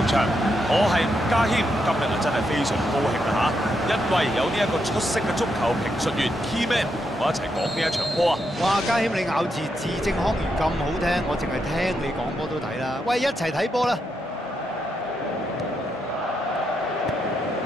入場，我係吳家謙，今日啊真係非常高興啊嚇，因為有呢一個出色嘅足球評述員 Keyman 同我一齊講呢一場波啊！哇，家謙你咬字字正腔圓咁好聽，我淨係聽你講波都抵啦。喂，一齊睇波啦！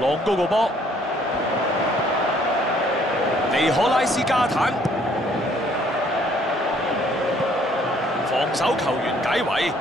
浪高個波，尼可拉斯加坦，防守球員解圍，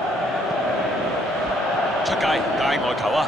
出界界外球啊！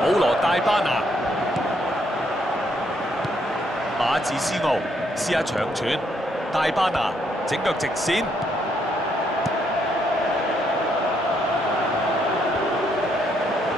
保羅大巴拿，馬治斯奧試下長傳，大巴拿。整腳直線，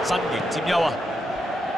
身形佔優啊！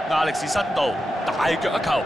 亚力士新道大腳一球，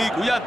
希古恩，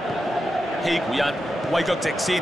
希古恩為腳直線，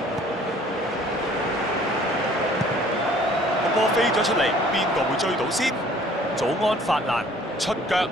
個波飛咗出嚟，邊個會追到先？祖安法蘭。出腳，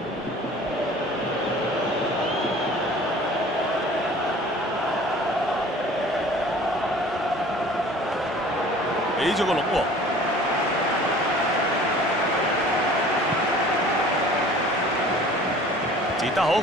俾咗個籠喎，截得好，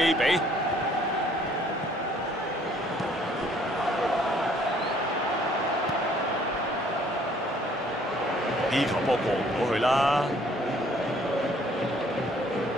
基比。呢球波過唔到去啦！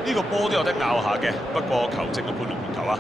呢個波都有得拗下嘅，不過球證嘅判龍門球啊！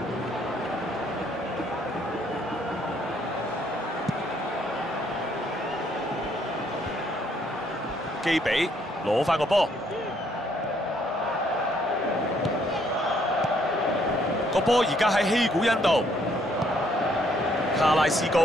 基比攞翻個波，個波而家喺希古恩度，卡拉斯高。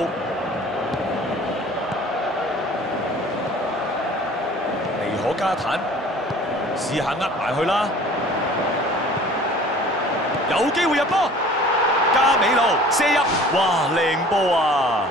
尼可加坦。試下呃埋去啦，有機會入波，加美路射入，哇靚波啊！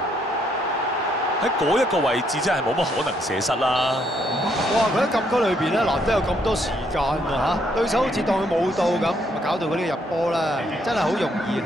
喺嗰一個位置真係冇乜可能射失啦。哇！佢喺禁區裏邊咧，難得有咁多時間喎嚇，對手好似當佢冇到咁，咪搞到佢呢個入波啦，真係好容易。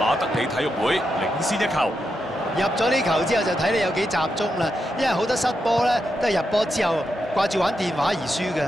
馬德里體育會領先一球。入咗呢球之後就睇你有幾集中啦，因為好多失波咧都係入波之後掛住玩電話而輸嘅。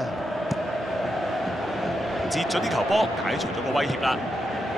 接咗啲球波，解除咗個威脅啦。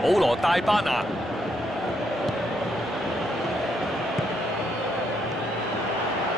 保羅大巴拿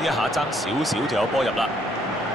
一下爭少少就有波入啦。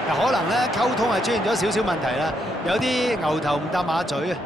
嗱，可能咧溝通係出現咗少少問題啦，有啲牛頭唔搭馬嘴啊。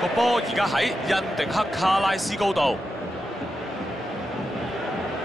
個波而家喺印迪克卡拉斯高度，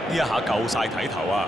呢一下夠晒睇頭啊！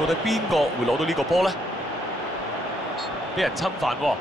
到底邊個會攞到呢個波咧？俾人侵犯喎，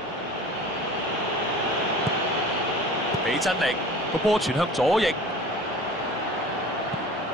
俾真力個波傳向左翼，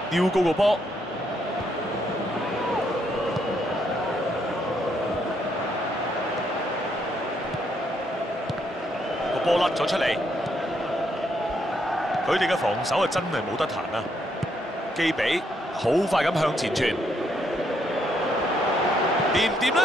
吊高個波。波甩咗出嚟，佢哋嘅防守啊真係冇得彈啊！基比好快咁向前傳，掂唔掂呢？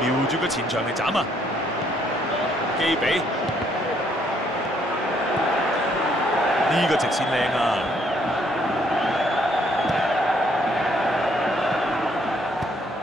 瞄住個前場嚟斬啊！基比呢個直線靚啊！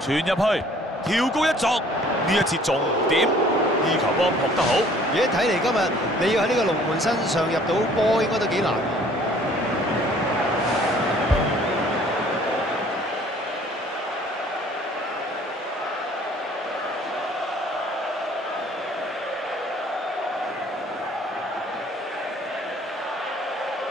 傳入去，跳高一作，呢一次仲唔掂？呢球波撲得好，而家睇嚟今日你要喺呢個龍門身上入到波，應該都幾難。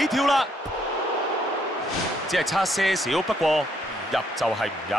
起跳啦，只係差些少，不過唔入就係唔入。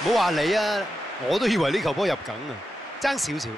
唔好話你啊，我都以為呢球波入緊啊，爭少少。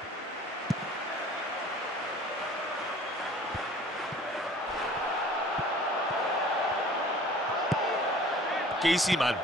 基斯文、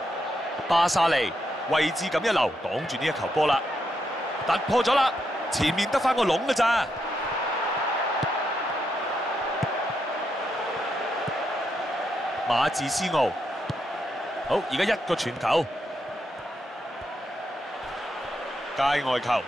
巴沙利位置咁一流，擋住呢一球波啦，突破咗啦，前面得翻個籠㗎咋。馬治斯奧，好，而家一個傳球，界外球。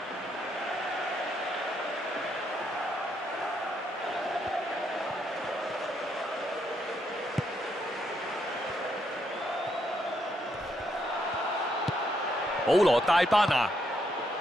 保羅大班拿。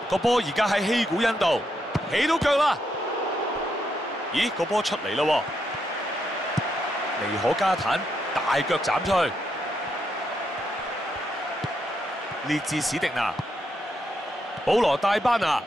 個波而家喺希古恩度。起到腳啦，咦個波出嚟咯，尼可加坦。大腳斬出去，列治史迪拿，保羅大班啊，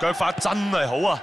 腳法真係好啊！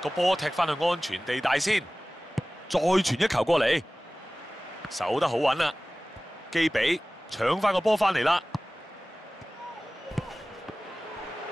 個波踢翻去安全地帶先，再傳一球過嚟。守得好穩啦，基比搶翻個波翻嚟啦，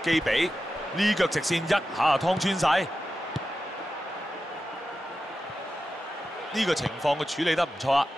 基比呢腳直線一下劏穿晒，呢個情況佢處理得唔錯啊！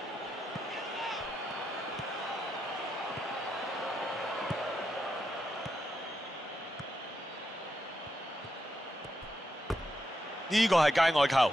呢個係界外球。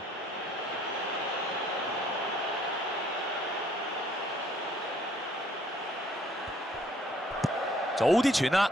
早啲傳啦，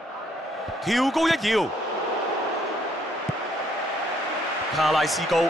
跳高一搖，卡拉斯高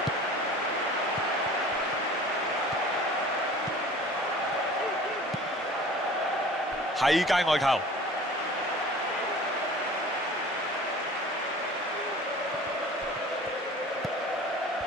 係界外球，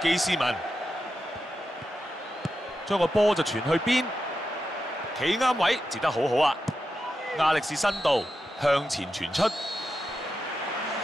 基斯文將個波就傳去邊，企啱位，截得好好啊！亚力士新道。向前傳出，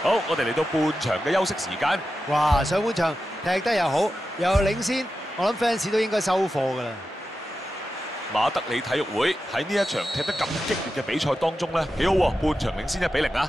好，我哋嚟到半場嘅休息時間。哇，上半場踢得又好，又領先，我諗 fans 都應該收貨噶啦。馬德里體育會喺呢一場踢得咁激烈嘅比賽當中咧，幾好喎，半場領先一比零啊！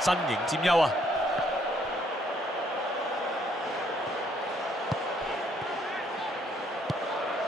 身形佔優啊！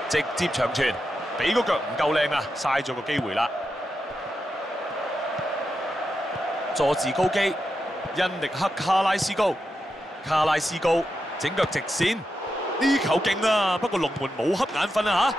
直接長傳。俾個腳唔夠靚啊，嘥咗個機會啦！佐治高基、恩力克卡拉斯高、卡拉斯高整腳直線，呢球勁啊！不過龍門冇瞌眼瞓啊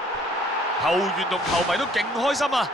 嚇，球員同球迷都勁開心啊！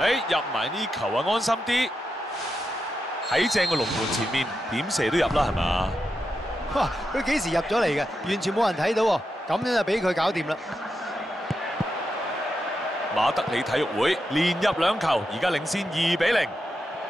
誒入埋呢球啊，安心啲，喺正個龍門前面點射都入啦，係嘛？哇！佢幾時入咗嚟嘅？完全冇人睇到喎，咁樣就俾佢搞掂啦。馬德里體育會連入兩球，而家領先二比零。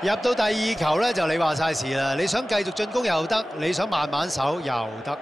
入到第二球咧，就你話晒事啦。你想繼續進攻又得，你想慢慢守又得。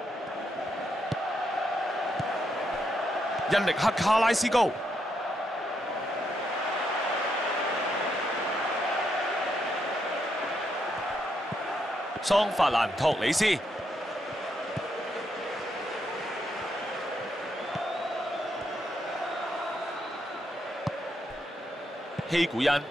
恩力克卡拉斯高，桑法蘭托里斯。希古恩，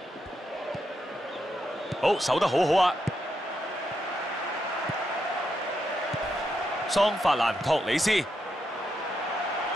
好守得好好啊！桑法蘭托里斯，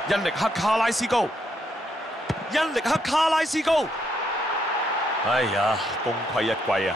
恩力克卡拉斯高，恩力克卡拉斯高，哎呀，功虧一簣啊！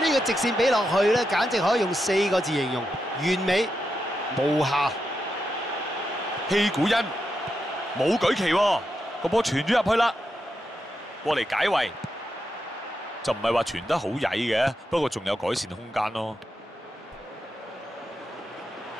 呢個直線比落去咧，簡直可以用四個字形容：完美無瑕。希古恩冇舉旗喎，個波傳咗入去啦。過嚟解圍，就唔係話傳得好曳嘅，不過仲有改善空間咯。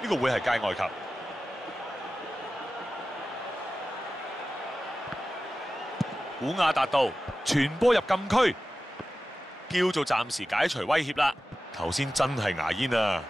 呢個會係界外球。古亚达道传波入禁区，叫做暂时解除威胁啦。头先真系牙烟啊！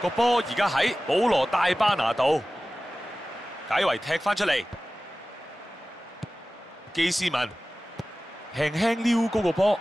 个波而家喺保罗大巴拿度，解围踢翻出嚟。基斯文轻轻撩高个波，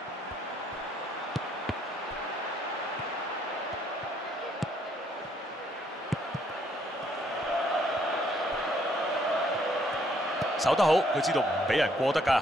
得好，佢知道唔俾人過得㗎。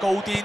高顛，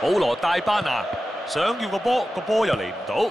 保羅大班啊想要個波，個波又嚟唔到。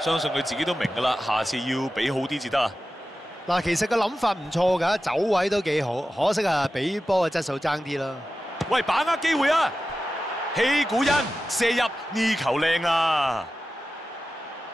相信佢自己都明㗎啦，下次要俾好啲至得啊！嗱，其實個諗法唔錯㗎，走位都幾好，可惜啊，俾波嘅質素爭啲啦。喂，把握機會啊！希古恩射入呢球靚啊！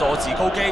坐字高基，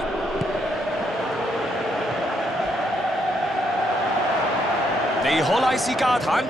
尼可拉斯加坦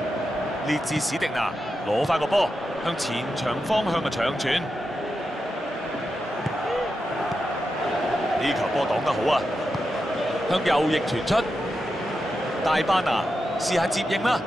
列治史迪拿攞翻個波，向前場方向嘅長傳。呢球波擋得好啊！向右翼傳出，大班拿試下接應啦。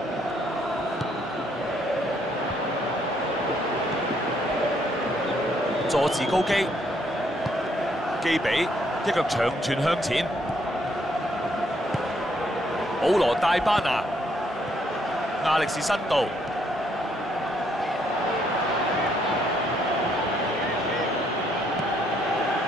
坐字高基。基比一腳長傳向前，保羅大班拿、亞力士新道，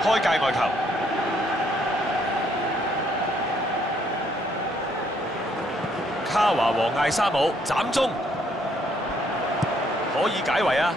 開界外球，卡華和艾沙姆斬中，可以解圍啊！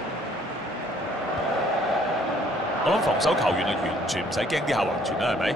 我諗防守球員啊，完全唔使驚啲下橫傳啦，係咪？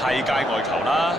係界外球啦，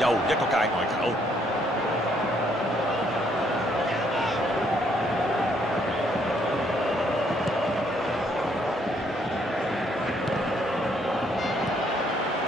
又一個界外球。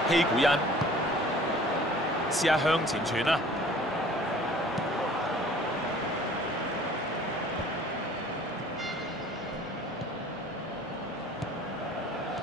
希古恩試下向前傳啦。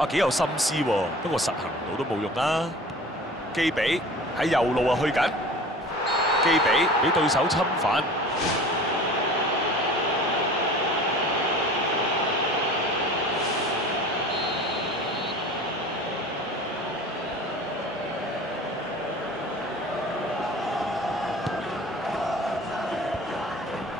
啊，幾有心思喎，不過實行唔到都冇用啦。基比喺右路啊去緊，基比俾對手侵犯，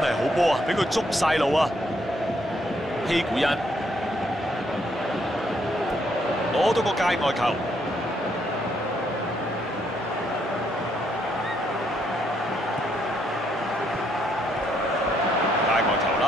真係好波啊！俾佢捉晒路啊！希古恩攞到個界外球，界外球啦！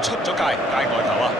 出咗界，界外球啊！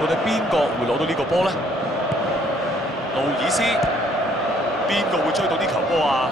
到底邊個會攞到呢個波呢？路易斯，邊個會追到呢球波啊？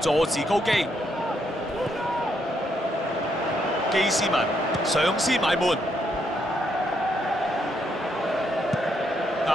佐治高基，基斯文上司埋門，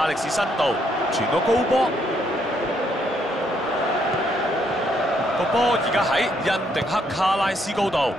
力士新度傳個高波，個波而家喺印迪克卡拉斯高度。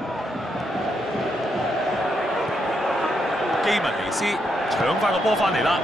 基文尼斯搶翻個波翻嚟啦，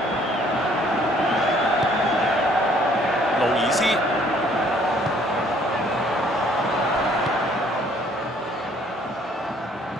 路爾斯。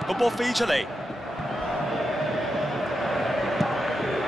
個波飛出嚟，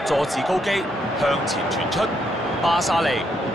佐治高基向前傳出，巴沙利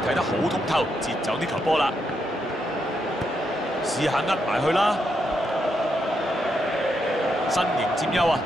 睇得好通透，截走呢球波啦。試下呃埋去啦，身形佔優啊！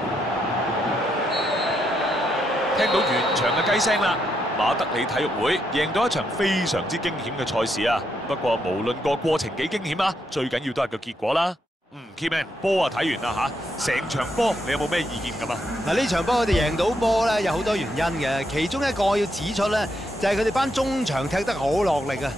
聽到完場嘅雞聲啦，馬德里體育會贏到一場非常之驚險嘅賽事啊！不過無論個過程幾驚險啊，最緊要都係個結果啦。嗯，Keyman 波啊睇完啦吓，成場波你有冇咩意見咁啊？嗱呢場波佢哋贏到波咧，有好多原因嘅，其中一個我要指出咧，就係佢哋班中場踢得好落力啊！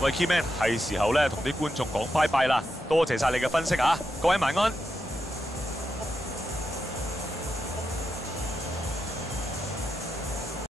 喂，Keyman 係時候咧同啲觀眾講拜拜啦，多謝晒你嘅分析啊！各位晚安。